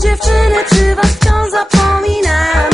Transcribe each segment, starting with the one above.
Dziewczyny przy was wciąż zapominam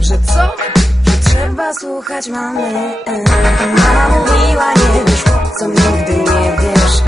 Że co? Że trzeba słuchać mamy. Mama mówiła nie wiesz, co nigdy nie wiesz.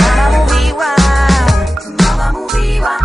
Mama mówiła Mama mówiła.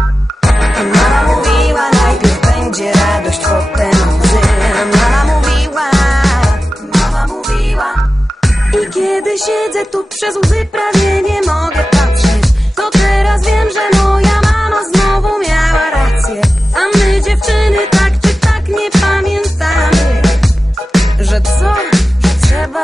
Mama mówiła najpierw będzie radość, potem łzy. Mama mówiła Mama mówiła. I kiedy siedzę tu przez łzy prawie nie mogę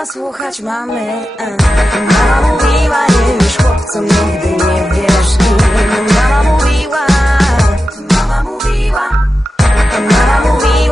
słuchać mamy. Mama mówiła, nie wiesz chłopcom nigdy nie wiesz